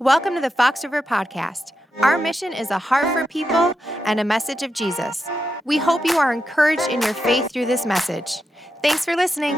Welcome to the Fox River Podcast. Our mission is a heart for people and a message of Jesus. We hope you are encouraged in your faith through this message. Thanks for listening.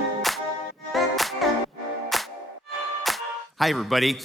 Hi, everybody.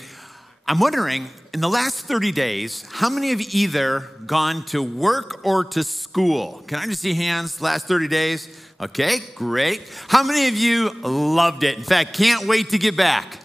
I'm wondering, in the last 30 days, how many have either gone to work or to school? Can I just see hands last 30 days? Okay, great. How many of you loved it? In fact, can't wait to get back?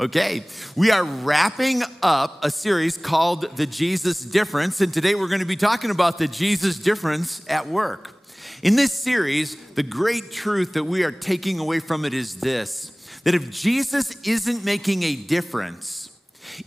Okay, we are wrapping up a series called The Jesus Difference, and today we're going to be talking about the Jesus difference at work. In this series, the great truth that we are taking away from it is this that if Jesus isn't making a difference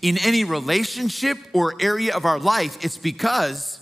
in any relationship or area of our life, it's because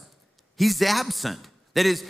he's absent. That is,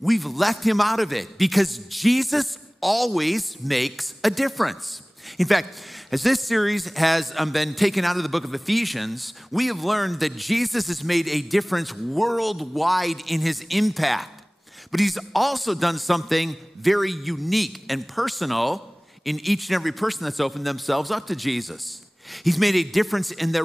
we've left him out of it because Jesus always makes a difference. In fact, as this series has um, been taken out of the book of Ephesians, we have learned that Jesus has made a difference worldwide in his impact. But he's also done something very unique and personal in each and every person that's opened themselves up to Jesus. He's made a difference in their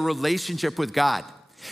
relationship with God.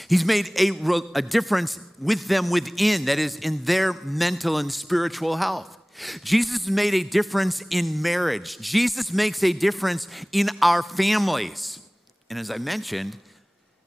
He's made a, a difference with them within, that is, in their mental and spiritual health. Jesus made a difference in marriage. Jesus makes a difference in our families. And as I mentioned,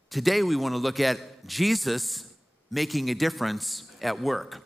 today we want to look at Jesus making a difference at work.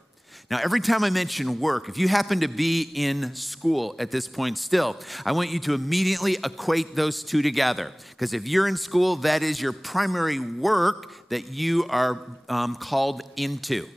Now, every time I mention work, if you happen to be in school at this point still, I want you to immediately equate those two together. Because if you're in school, that is your primary work that you are um, called into.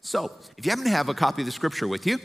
So, if you happen to have a copy of the scripture with you,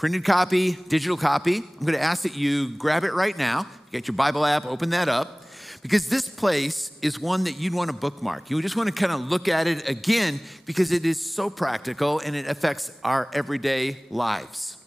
printed copy, digital copy, I'm going to ask that you grab it right now. Get your Bible app, open that up because this place is one that you'd want to bookmark. You just want to kind of look at it again because it is so practical and it affects our everyday lives.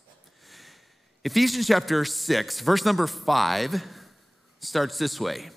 Ephesians chapter 6, verse number 5 starts this way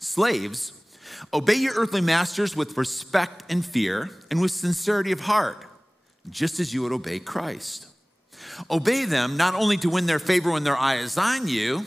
Slaves, obey your earthly masters with respect and fear and with sincerity of heart, just as you would obey Christ. Obey them not only to win their favor when their eye is on you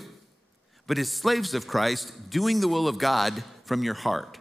but as slaves of Christ, doing the will of God from your heart.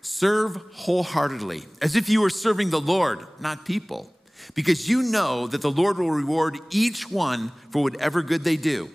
Serve wholeheartedly, as if you were serving the Lord, not people, because you know that the Lord will reward each one for whatever good they do,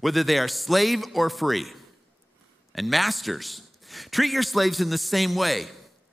whether they are slave or free. And masters, treat your slaves in the same way.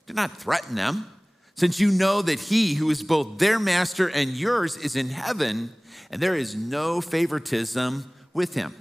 Do not threaten them, since you know that he who is both their master and yours is in heaven, and there is no favoritism with him.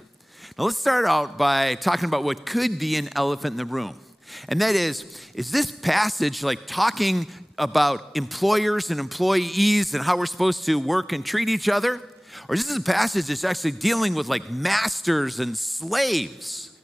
Now, let's start out by talking about what could be an elephant in the room. And that is, is this passage like talking about employers and employees and how we're supposed to work and treat each other? Or is this a passage that's actually dealing with like masters and slaves?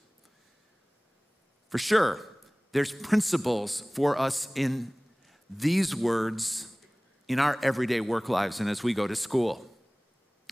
For sure, there's principles for us in these words in our everyday work lives and as we go to school.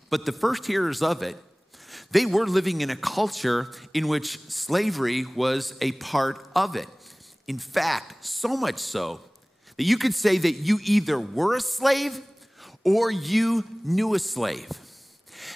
But the first hearers of it they were living in a culture in which slavery was a part of it. In fact, so much so that you could say that you either were a slave or you knew a slave.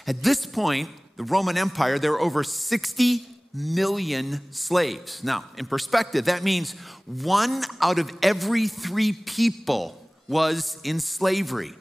At this point, the Roman Empire, there were over 60 million slaves. Now, in perspective, that means one out of every three people was in slavery.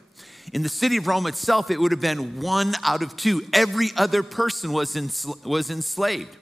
In the city of Rome itself, it would have been one out of two. Every other person was, ensl- was enslaved.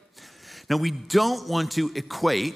Now, we don't want to equate,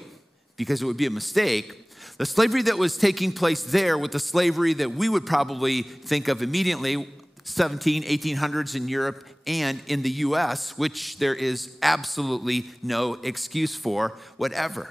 because it would be a mistake, the slavery that was taking place there with the slavery that we would probably think of immediately 17, 1800s in Europe and in the US, which there is absolutely no excuse for, whatever.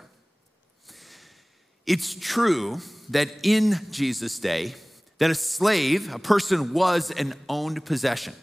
It's true that in Jesus' day, that a slave, a person, was an owned possession.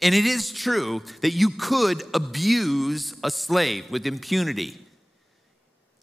And it is true that you could abuse a slave with impunity,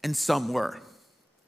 and some were.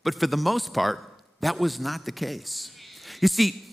But for the most part, that was not the case. You see,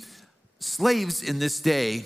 slaves in this day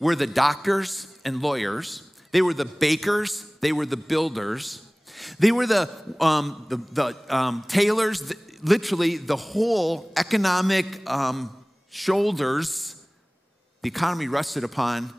were the doctors and lawyers, they were the bakers, they were the builders, they were the, um, the, the um, tailors, the, literally the whole economic um, shoulders, the economy rested upon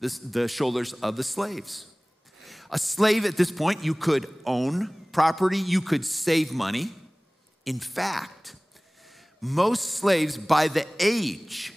this, the shoulders of the slaves. A slave at this point you could own property, you could save money. In fact, most slaves by the age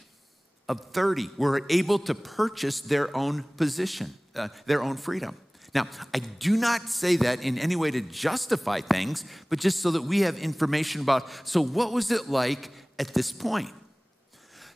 of 30 were able to purchase their own position, uh, their own freedom. Now, I do not say that in any way to justify things, but just so that we have information about so what was it like at this point?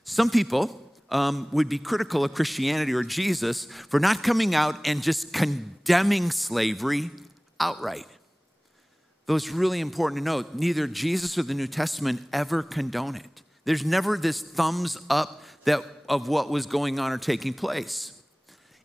Some people um, would be critical of Christianity or Jesus for not coming out and just condemning slavery outright. Though it's really important to note, neither Jesus or the New Testament ever condone it. There's never this thumbs up that, of what was going on or taking place.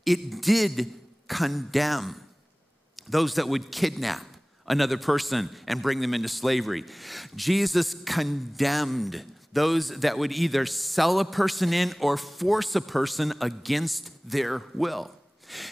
It did condemn those that would kidnap another person and bring them into slavery. Jesus condemned those that would either sell a person in or force a person against their will.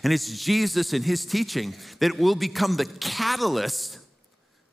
And it's Jesus and his teaching that will become the catalyst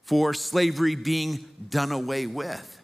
for slavery being done away with.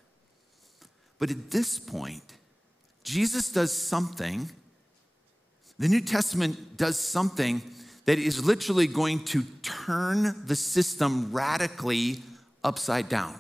But at this point, Jesus does something, the New Testament does something that is literally going to turn the system radically upside down.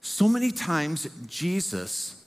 So many times, Jesus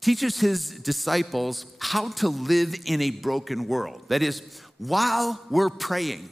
teaches his disciples how to live in a broken world. That is, while we're praying,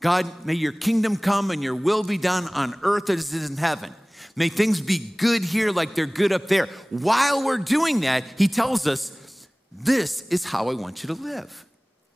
God, may your kingdom come and your will be done on earth as it is in heaven. May things be good here like they're good up there. While we're doing that, he tells us, This is how I want you to live.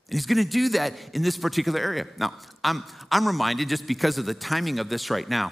And he's going to do that in this particular area. Now, I'm, I'm reminded just because of the timing of this right now.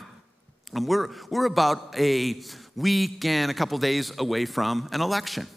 And we're, we're about a week and a couple days away from an election.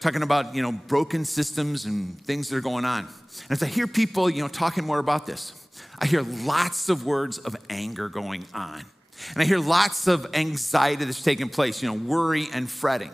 Talking about, you know, broken systems and things that are going on. And as I hear people, you know, talking more about this, I hear lots of words of anger going on. And I hear lots of anxiety that's taking place, you know, worry and fretting.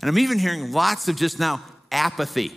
And I'm even hearing lots of just now apathy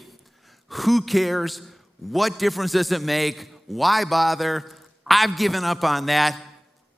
who cares? What difference does it make? Why bother? I've given up on that.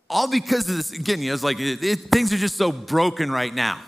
All because of this, again, you know, it's like it, it, things are just so broken right now.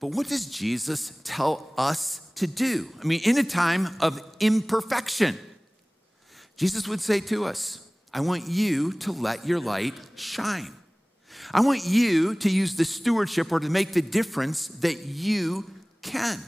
But what does Jesus tell us to do? I mean, in a time of imperfection, Jesus would say to us, I want you to let your light shine. I want you to use the stewardship or to make the difference that you can.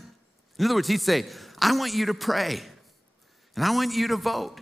In other words, he'd say, I want you to pray and I want you to vote.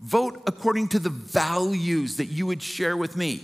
Vote according to the values that you would share with me.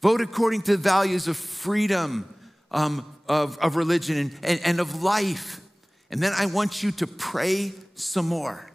Vote according to the values of freedom, um, of, of religion, and, and, and of life. And then I want you to pray some more.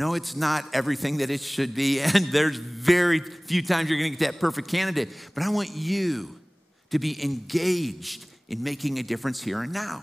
No, it's not everything that it should be, and there's very few times you're gonna get that perfect candidate. But I want you to be engaged in making a difference here and now.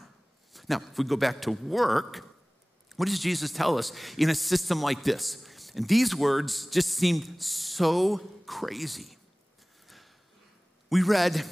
Now, if we go back to work, what does Jesus tell us in a system like this? And these words just seem so crazy. We read,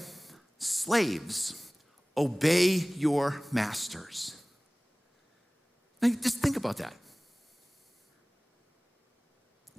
Slaves, obey your masters. Now, just think about that.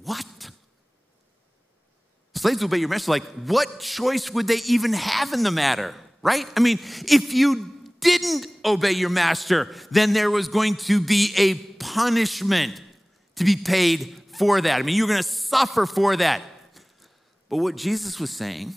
What? Slaves obey your master. Like, what choice would they even have in the matter, right? I mean, if you didn't obey your master, then there was going to be a punishment to be paid for that. I mean, you're going to suffer for that. But what Jesus was saying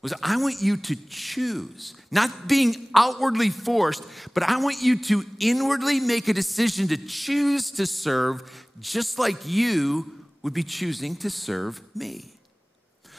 was, I want you to choose, not being outwardly forced, but I want you to inwardly make a decision to choose to serve just like you would be choosing to serve me.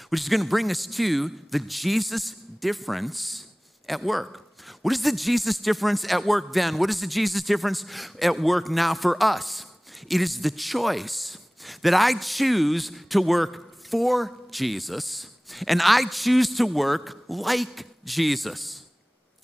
Which is going to bring us to the Jesus difference at work. What is the Jesus difference at work then? What is the Jesus difference at work now for us? It is the choice that I choose to work for Jesus and I choose to work like Jesus.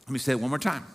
Let me say it one more time.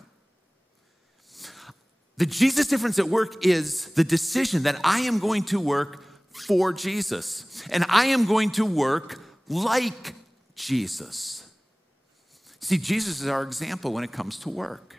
The Jesus difference at work is the decision that I am going to work for Jesus and I am going to work like Jesus. See, Jesus is our example when it comes to work.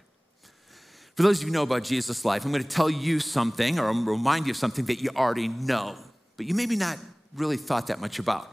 For those of you who know about Jesus' life, I'm going to tell you something or remind you of something that you already know, but you maybe not really thought that much about.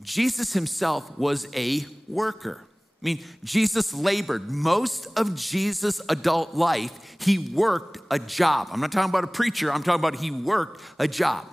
Jesus himself was a worker. I mean, Jesus labored. Most of Jesus' adult life, he worked a job. I'm not talking about a preacher, I'm talking about he worked a job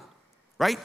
right?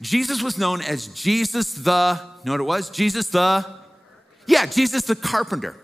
Jesus was known as Jesus the, you know what it was? Jesus the, yeah, Jesus the carpenter.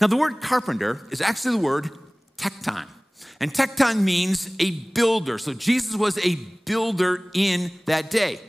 Now, the word carpenter is actually the word tekton. And tekton means a builder. So Jesus was a builder in that day.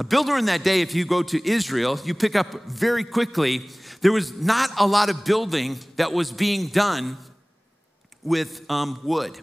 A builder in that day, if you go to Israel, you pick up very quickly, there was not a lot of building that was being done with um, wood.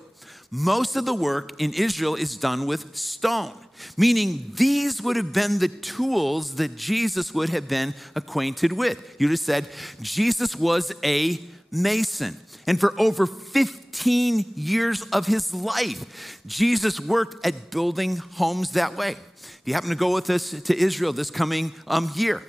Most of the work in Israel is done with stone, meaning these would have been the tools that Jesus would have been acquainted with. You just said Jesus was a mason. And for over 15 years of his life, Jesus worked at building homes that way. If you happen to go with us to Israel this coming um, year,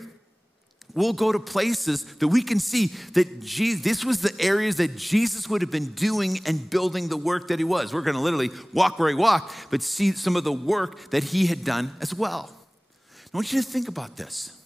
we'll go to places that we can see that Jesus, this was the areas that Jesus would have been doing and building the work that he was. We're going to literally walk where he walked, but see some of the work that he had done as well. I want you to think about this.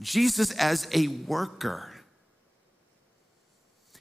Jesus as a worker.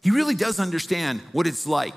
He really does understand what it's like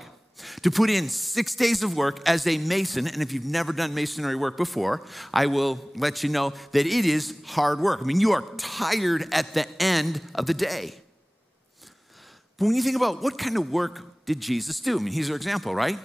to put in six days of work as a mason. And if you've never done masonry work before, I will let you know that it is hard work. I mean, you are tired at the end of the day. But when you think about what kind of work did Jesus do? I mean, he's our example, right?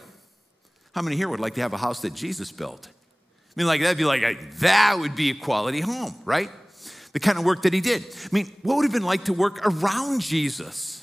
How many here would like to have a house that Jesus built? I mean, like, that'd be like, that would be a quality home, right? The kind of work that he did. I mean, what would have been like to work around Jesus?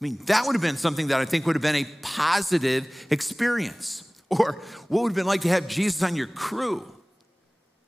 I mean, that would have been something that I think would have been a positive experience. Or what would have been like to have Jesus on your crew?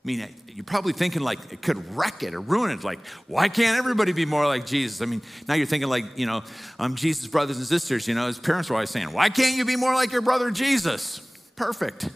I mean, you're probably thinking like it could wreck it or ruin it. Like, why can't everybody be more like Jesus? I mean, now you're thinking like, you know, um, Jesus' brothers and sisters, you know, his parents were always saying, why can't you be more like your brother Jesus? Perfect,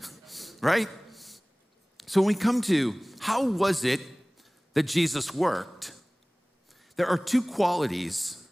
right? So when we come to how was it that Jesus worked, there are two qualities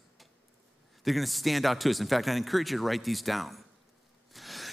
they're going to stand out to us. In fact, I encourage you to write these down.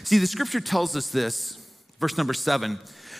See, the scripture tells us this, verse number seven,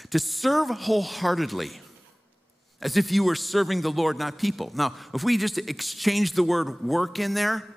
to serve wholeheartedly as if you were serving the Lord, not people. Now, if we just exchange the word work in there,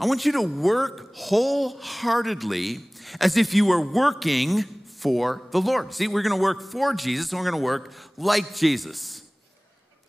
I want you to work wholeheartedly as if you were working for the Lord. See, we're going to work for Jesus and we're going to work like Jesus.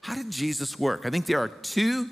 How did Jesus work? I think there are two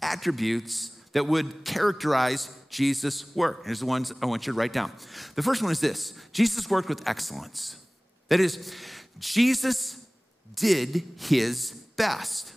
attributes that would characterize Jesus' work. Here's the ones I want you to write down. The first one is this Jesus worked with excellence. That is, Jesus did his best.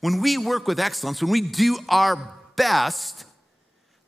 When we work with excellence, when we do our best,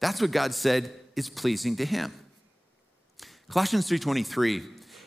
that's what God said is pleasing to him. Colossians 3:23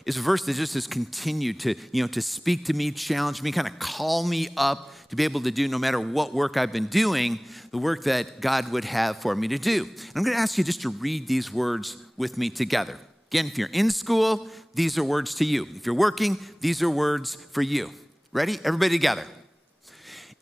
is a verse that just has continued to, you know, to speak to me, challenge me, kind of call me up to be able to do no matter what work I've been doing, the work that God would have for me to do. And I'm going to ask you just to read these words with me together. Again, if you're in school, these are words to you. If you're working, these are words for you. Ready? Everybody together.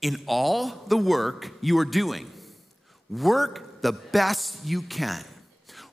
In all the work you are doing, work the best you can.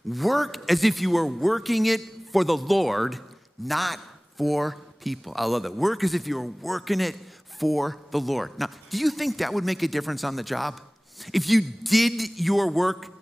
Work as if you were working it for the Lord, not for people. I love that. Work as if you were working it for the Lord. Now, do you think that would make a difference on the job? If you did your work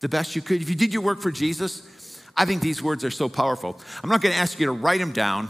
the best you could, if you did your work for Jesus, I think these words are so powerful. I'm not going to ask you to write them down,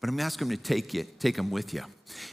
but I'm going to ask them to take you, take them with you.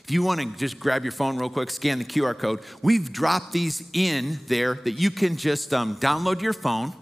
If you want to just grab your phone real quick, scan the QR code. We've dropped these in there that you can just um, download your phone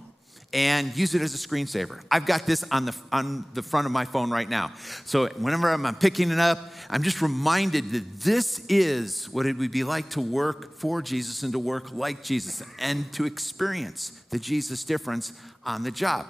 and use it as a screensaver. I've got this on the, on the front of my phone right now. So whenever I'm, I'm picking it up, I'm just reminded that this is what it would be like to work for Jesus and to work like Jesus and to experience the Jesus difference on the job.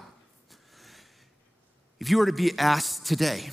If you were to be asked today,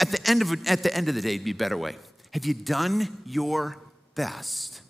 at the end of, at the, end of the day, it'd be a better way. Have you done your best?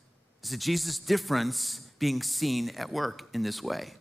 Is the Jesus difference being seen at work in this way?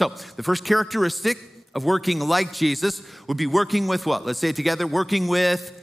So, the first characteristic of working like Jesus would be working with what? Let's say it together working with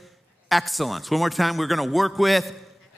excellence. One more time, we're going to work with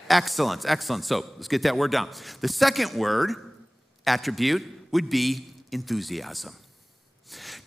excellence. Excellence. So, let's get that word down. The second word, attribute, would be enthusiasm.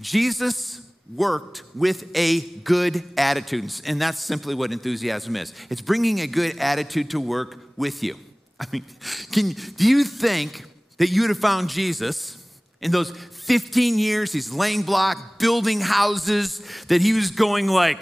Jesus worked with a good attitude, and that's simply what enthusiasm is. It's bringing a good attitude to work with you. I mean, can, do you think that you would have found Jesus in those 15 years, he's laying block, building houses, that he was going like,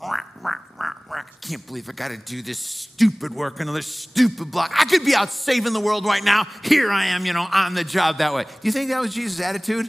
I can't believe I got to do this stupid work, another stupid block. I could be out saving the world right now. Here I am, you know, on the job that way. Do you think that was Jesus' attitude?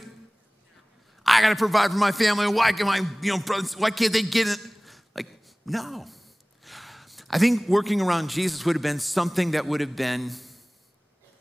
I got to provide for my family. Why can my, you know, brothers, why can't they get it? Like, no. I think working around Jesus would have been something that would have been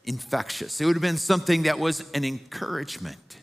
infectious. It would have been something that was an encouragement.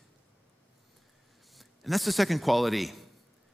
And that's the second quality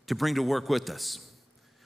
to bring to work with us.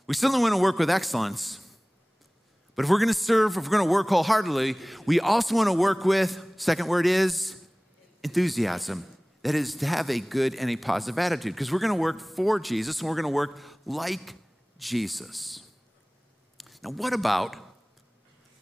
We don't want to work with excellence, but if we're going to serve, if we're going to work wholeheartedly, we also want to work with, second word is enthusiasm. That is to have a good and a positive attitude because we're going to work for Jesus and we're going to work like Jesus. Now, what about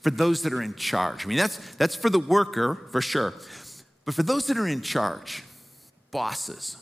for those that are in charge? I mean, that's, that's for the worker for sure. But for those that are in charge, bosses,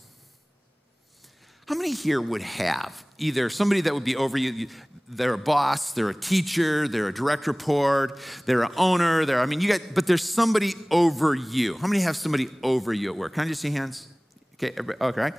how many here would have either somebody that would be over you? They're a boss, they're a teacher, they're a direct report, they're an owner, they're, I mean, you got, but there's somebody over you. How many have somebody over you at work? Can I just see hands? Okay, okay.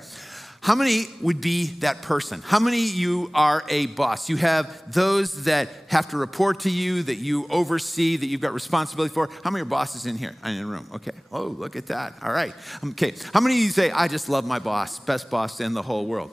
How many would be that person? How many you are a boss? You have those that have to report to you, that you oversee, that you've got responsibility for. How many are bosses in here in the room? Okay. Oh, look at that. All right. Okay. How many of you say, I just love my boss, best boss in the whole world?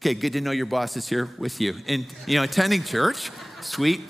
Okay, good to know your boss is here with you. And, you know, attending church, sweet.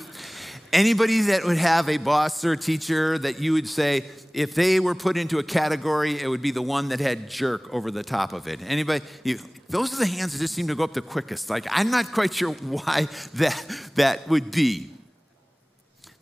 Anybody that would have a boss or a teacher that you would say, if they were put into a category, it would be the one that had jerk over the top of it. Anybody? You, those are the hands that just seem to go up the quickest. Like, I'm not quite sure why that, that would be.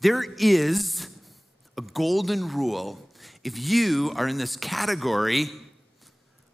There is a golden rule if you are in this category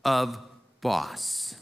of boss.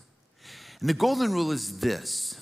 And the golden rule is this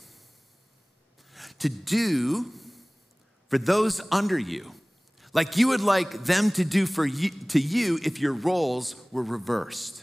to do for those under you like you would like them to do for you, to you if your roles were reversed.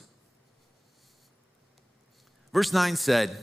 Verse 9 said,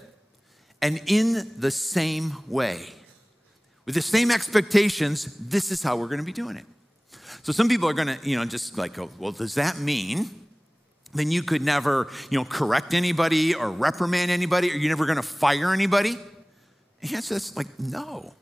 and in the same way, with the same expectations, this is how we're to be doing it. So some people are to, you know, just like, well, does that mean then you could never, you know, correct anybody or reprimand anybody or you're never to fire anybody? And he says, like, no.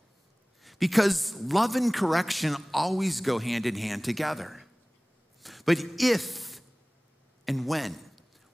Because love and correction always go hand in hand together. But if and when,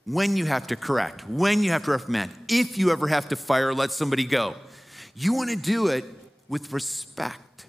when you have to correct, when you have to reprimand, if you ever have to fire or let somebody go, you want to do it with respect.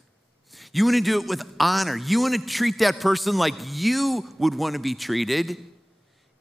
You want to do it with honor. You want to treat that person like you would want to be treated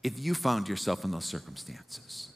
if you found yourself in those circumstances.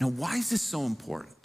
Now, why is this so important?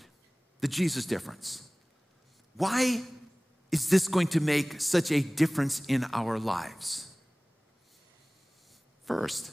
The Jesus difference. Why is this going to make such a difference in our lives? First,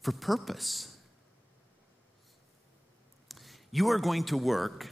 for purpose. You are going to work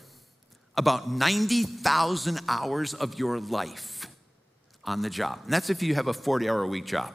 about 90,000 hours of your life on the job. And that's if you have a 40 hour a week job.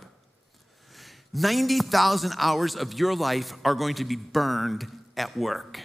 90,000 hours of your life are going to be burned at work.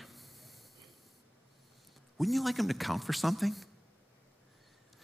Wouldn't you like them to count for something?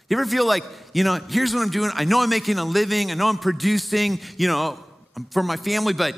You ever feel like, you know, here's what I'm doing. I know I'm making a living. I know I'm producing, you know, for my family, but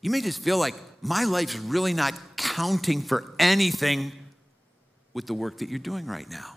you may just feel like my life's really not counting for anything with the work that you're doing right now.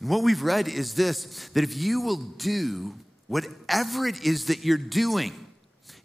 And what we've read is this that if you will do whatever it is that you're doing,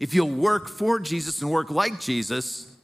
if you'll work for Jesus and work like Jesus,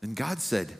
then God said,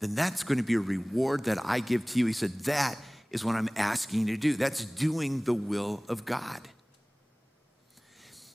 then that's going to be a reward that I give to you. He said, That is what I'm asking you to do. That's doing the will of God.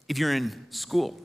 If you're in school,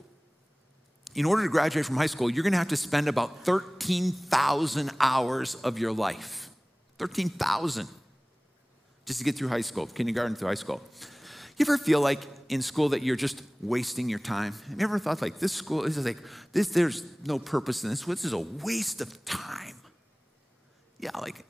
in order to graduate from high school, you're going to have to spend about 13,000 hours of your life. 13,000 just to get through high school, kindergarten through high school. You ever feel like in school that you're just wasting your time? Have you ever thought like this school this is like this? There's no purpose in this. This is a waste of time. Yeah, like,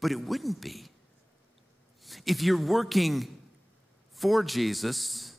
but it wouldn't be. If you're working for Jesus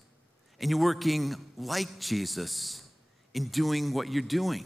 and you're working like Jesus in doing what you're doing.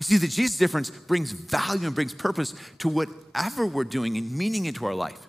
You see, the Jesus difference brings value and brings purpose to whatever we're doing and meaning into our life.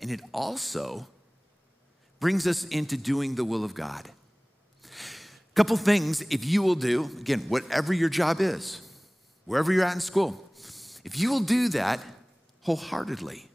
And it also brings us into doing the will of God. A couple things, if you will do, again, whatever your job is, wherever you're at in school, if you will do that wholeheartedly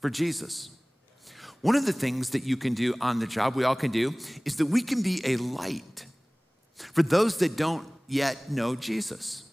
for Jesus, one of the things that you can do on the job, we all can do, is that we can be a light for those that don't yet know Jesus.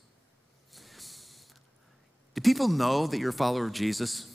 Do people know that you're a follower of Jesus?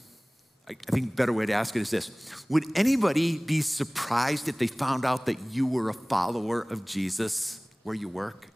I think a better way to ask it is this Would anybody be surprised if they found out that you were a follower of Jesus where you work?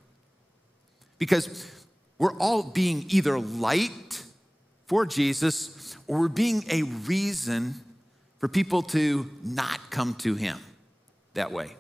Because we're all being either light for Jesus or we're being a reason for people to not come to him that way.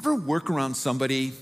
Ever work around somebody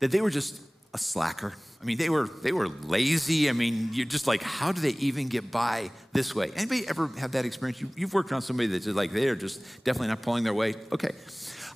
that they were just a slacker? I mean, they were they were lazy. I mean, you're just like, how do they even get by this way? Anybody ever have that experience? You, have worked around somebody that's just like they are just definitely not pulling their weight. Okay.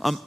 Um,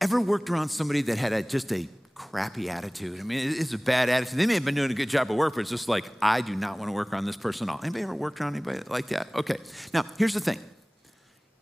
ever worked around somebody that had a, just a crappy attitude? I mean, it's a bad attitude. They may have been doing a good job of work, but it's just like, I do not want to work around this person at all. Anybody ever worked around anybody like that? Okay. Now, here's the thing.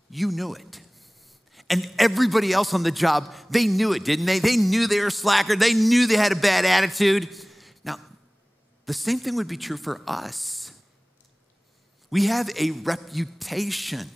You knew it. And everybody else on the job, they knew it, didn't they? They knew they were slacker. They knew they had a bad attitude. Now, the same thing would be true for us. We have a reputation,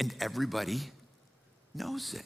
and everybody knows it.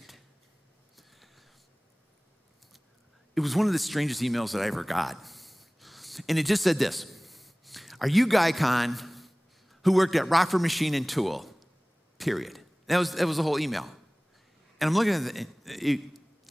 It was one of the strangest emails that I ever got. And it just said this Are you Guy Kahn, who worked at Rockford Machine and Tool? Period. That was, that was the whole email. And I'm looking at it,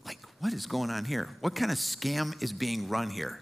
like, what is going on here? What kind of scam is being run here?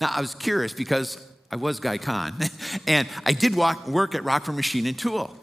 Now, I was curious because I was Guy Kahn, and I did walk, work at Rockford Machine and Tool.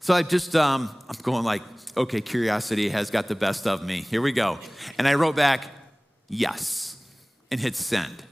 So I just, um, I'm going like, okay, curiosity has got the best of me. Here we go. And I wrote back, yes, and hit send.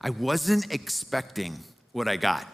I wasn't expecting what I got.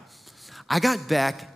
I got back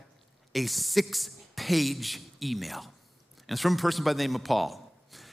a six page email. And it's from a person by the name of Paul.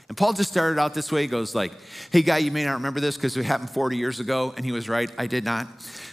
And Paul just started out this way. He goes like, hey, guy, you may not remember this because it happened 40 years ago. And he was right. I did not.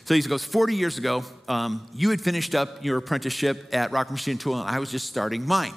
So he goes, 40 years ago, um, you had finished up your apprenticeship at Rock Machine Tool, and I was just starting mine.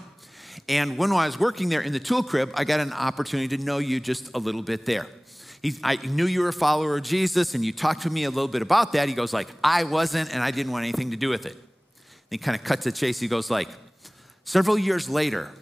And when I was working there in the tool crib, I got an opportunity to know you just a little bit there. He, I knew you were a follower of Jesus, and you talked to me a little bit about that. He goes like, I wasn't, and I didn't want anything to do with it. And he kind of cuts the chase. He goes like, Several years later,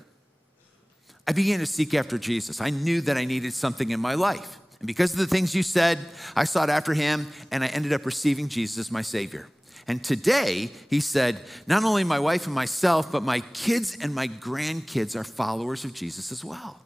I began to seek after Jesus. I knew that I needed something in my life. And because of the things you said, I sought after him and I ended up receiving Jesus as my Savior. And today, he said, not only my wife and myself, but my kids and my grandkids are followers of Jesus as well.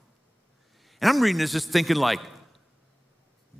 And I'm reading this just thinking, like,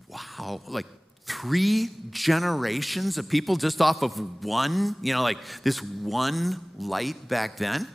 wow, like three generations of people just off of one, you know, like this one light back then.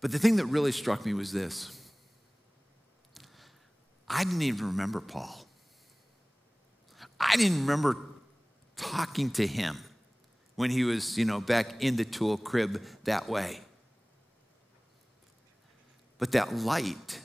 But the thing that really struck me was this I didn't even remember Paul. I didn't remember talking to him when he was, you know, back in the tool crib that way. But that light,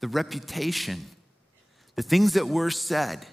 the reputation, the things that were said,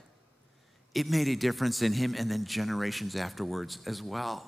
it made a difference in him and then generations afterwards as well.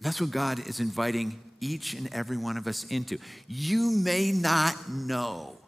That's what God is inviting each and every one of us into. You may not know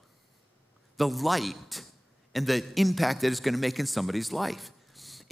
the light and the impact that it's going to make in somebody's life.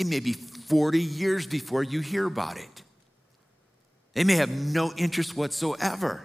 It may be 40 years before you hear about it. They may have no interest whatsoever.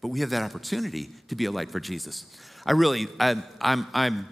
But we have that opportunity to be a light for Jesus. I really, I, I'm, I'm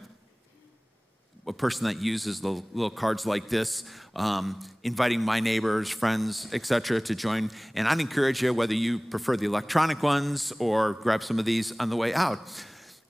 a person that uses the little cards like this, um, inviting my neighbors, friends, etc., to join. And I'd encourage you, whether you prefer the electronic ones or grab some of these on the way out.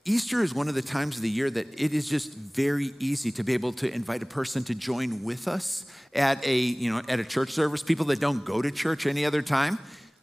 Easter is one of the times of the year that it is just very easy to be able to invite a person to join with us at a, you know, at a church service, people that don't go to church any other time.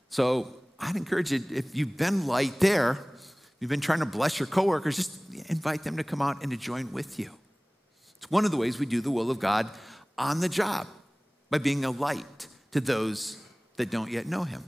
So I'd encourage you, if you've been light there, you've been trying to bless your coworkers, just invite them to come out and to join with you. It's one of the ways we do the will of God on the job by being a light to those that don't yet know Him.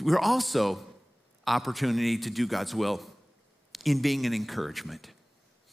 We're also opportunity to do God's will in being an encouragement.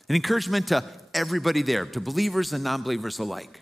An encouragement to everybody there, to believers and non believers alike.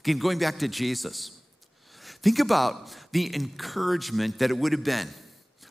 Again, going back to Jesus, think about the encouragement that it would have been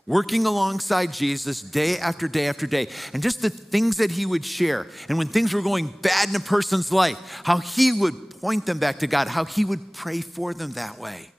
working alongside Jesus day after day after day, and just the things that he would share. And when things were going bad in a person's life, how he would point them back to God, how he would pray for them that way.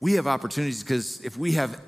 We have opportunities because if we have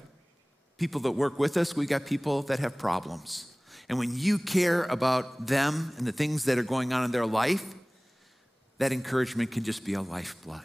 people that work with us, we got people that have problems. And when you care about them and the things that are going on in their life, that encouragement can just be a lifeblood.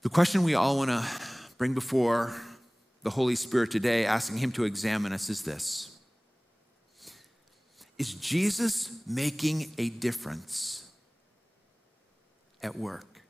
The question we all want to bring before the Holy Spirit today, asking Him to examine us, is this Is Jesus making a difference at work?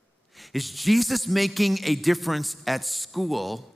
Is Jesus making a difference at school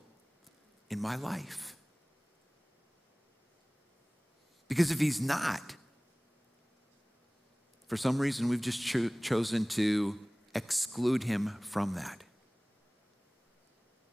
in my life? Because if He's not, for some reason we've just cho- chosen to exclude Him from that.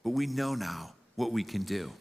But we know now what we can do.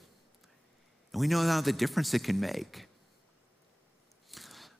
And we know now the difference it can make.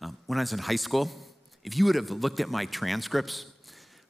Um, when I was in high school, if you would have looked at my transcripts,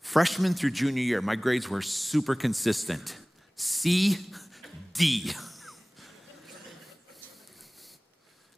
freshman through junior year, my grades were super consistent C, D.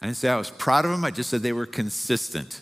I didn't say I was proud of them, I just said they were consistent.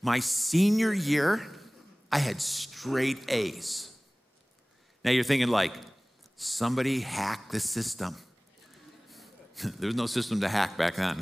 My senior year, I had straight A's. Now you're thinking, like, Somebody hacked the system. there was no system to hack back then.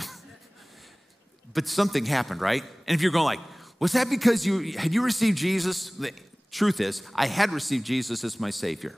but something happened, right? And if you're going like, was that because you had you received Jesus? The truth is, I had received Jesus as my Savior.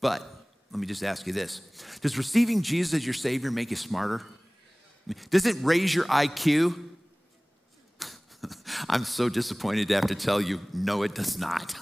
But let me just ask you this: Does receiving Jesus as your Savior make you smarter? Does it raise your IQ? I'm so disappointed to have to tell you, no, it does not.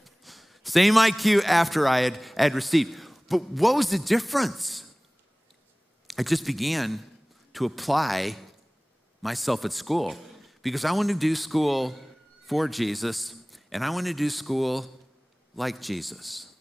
Same IQ after I had, had received. But what was the difference? I just began to apply myself at school because I wanted to do school for Jesus and I wanted to do school like Jesus.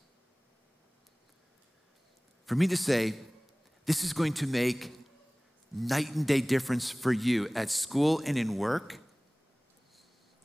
For me to say, this is going to make night and day difference for you at school and in work,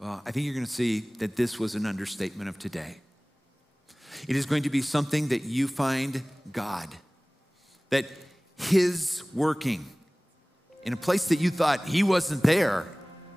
well, I think you're going to see that this was an understatement of today. It is going to be something that you find God, that His working in a place that you thought He wasn't there,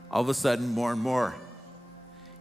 all of a sudden, more and more.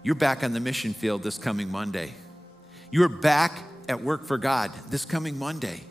You're back on the mission field this coming Monday. You're back at work for God this coming Monday,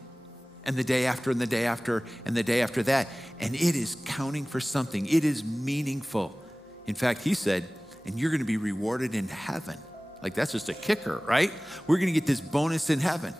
and the day after, and the day after, and the day after that. And it is counting for something, it is meaningful. In fact, He said, and you're going to be rewarded in heaven. Like, that's just a kicker, right? We're gonna get this bonus in heaven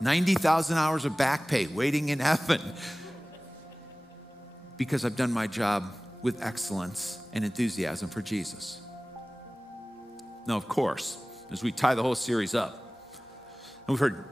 90,000 hours of back pay waiting in heaven because I've done my job with excellence and enthusiasm for Jesus. Now, of course, as we tie the whole series up, and we've heard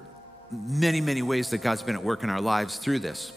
many, many ways that God's been at work in our lives through this.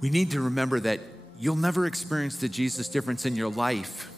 We need to remember that you'll never experience the Jesus difference in your life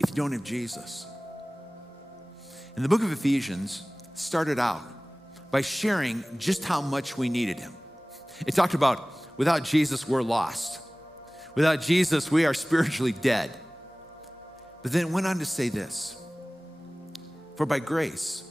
if you don't have Jesus. And the book of Ephesians started out by sharing just how much we needed him. It talked about without Jesus, we're lost. Without Jesus, we are spiritually dead. But then it went on to say this For by grace,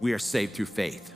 we are saved through faith.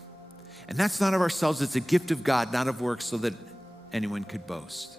And that's not of ourselves, it's a gift of God, not of works, so that anyone could boast.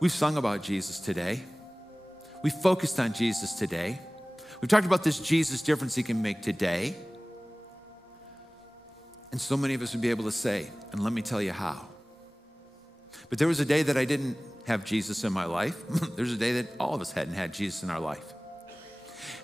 We've sung about Jesus today. We focused on Jesus today. We've talked about this Jesus difference he can make today. And so many of us would be able to say, and let me tell you how. But there was a day that I didn't have Jesus in my life. There's a day that all of us hadn't had Jesus in our life.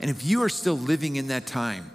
And if you are still living in that time,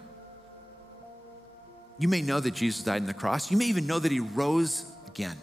you may know that Jesus died on the cross. You may even know that he rose again,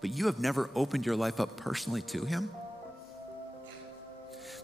but you have never opened your life up personally to him.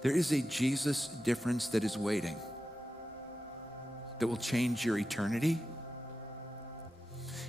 There is a Jesus difference that is waiting that will change your eternity.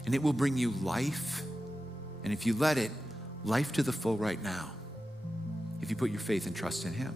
And it will bring you life. And if you let it, life to the full right now, if you put your faith and trust in Him.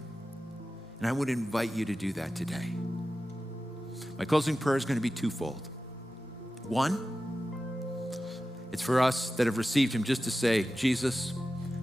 And I would invite you to do that today. My closing prayer is going to be twofold. One, it's for us that have received Him just to say, Jesus,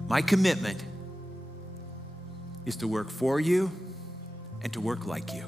my commitment is to work for you and to work like you.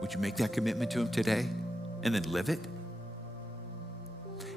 Would you make that commitment to Him today? and then live it.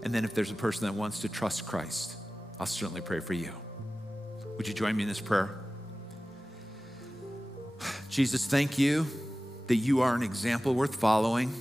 And then if there's a person that wants to trust Christ, I'll certainly pray for you. Would you join me in this prayer? Jesus, thank you that you are an example worth following,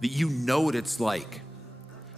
that you know what it's like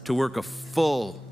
to work a full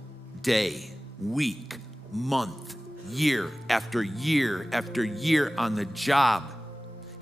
day, week, month, year after year after year on the job,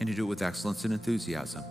and to do it with excellence and enthusiasm.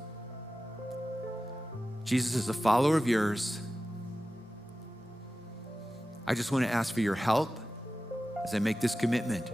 Jesus, is a follower of yours, I just want to ask for your help as I make this commitment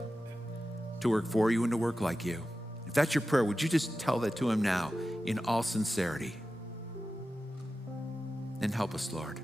to work for you and to work like you. If that's your prayer, would you just tell that to him now in all sincerity? And help us, Lord.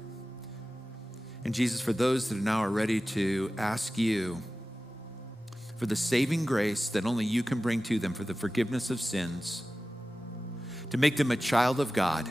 And Jesus, for those that are now are ready to ask you for the saving grace that only you can bring to them for the forgiveness of sins, to make them a child of God,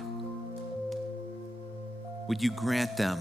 would you grant them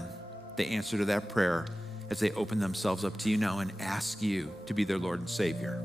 the answer to that prayer as they open themselves up to you now and ask you to be their Lord and Savior?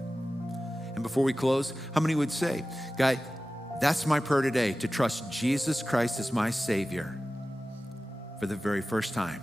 And before we close, how many would say, Guy, that's my prayer today to trust Jesus Christ as my Savior for the very first time?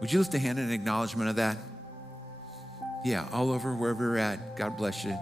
Would you lift a hand in acknowledgement of that? Yeah, all over wherever you're at. God bless you.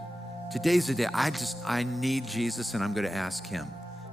Today's the day. I just, I need Jesus and I'm going to ask Him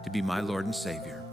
to be my Lord and Savior.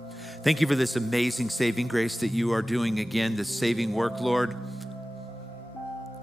Thank you for this amazing saving grace that you are doing again, this saving work, Lord.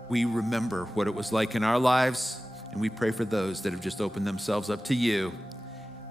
We remember what it was like in our lives, and we pray for those that have just opened themselves up to you,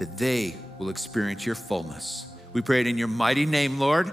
that they will experience your fullness. We pray it in your mighty name, Lord.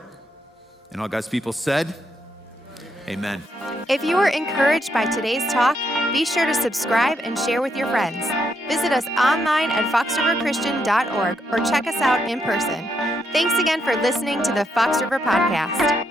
And all God's people said, Amen. If you were encouraged by today's talk, be sure to subscribe and share with your friends. Visit us online at foxriverchristian.org or check us out in person. Thanks again for listening to the Fox River Podcast.